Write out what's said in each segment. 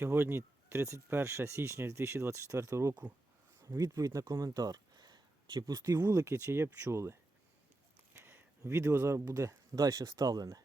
Сьогодні 31 січня 2024 року. Відповідь на коментар. Чи пусті вулики, чи є пчоли. Відео зараз буде далі вставлене.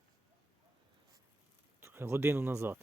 Трохи Годину назад.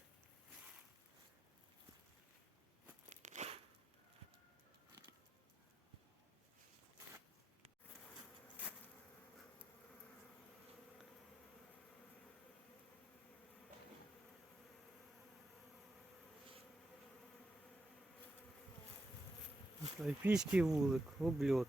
Альпійський вулик, обльот.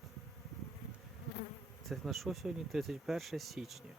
Це на що сьогодні? 31 січня.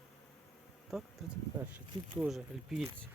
Так, 31. Тут теж альпійці.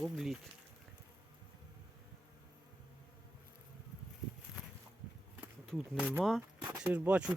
Обліт. Тут нема. Ще ж бачу.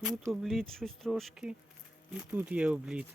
Тут обліт щось трошки. І тут є обліт.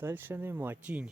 Далі нема. Тінь.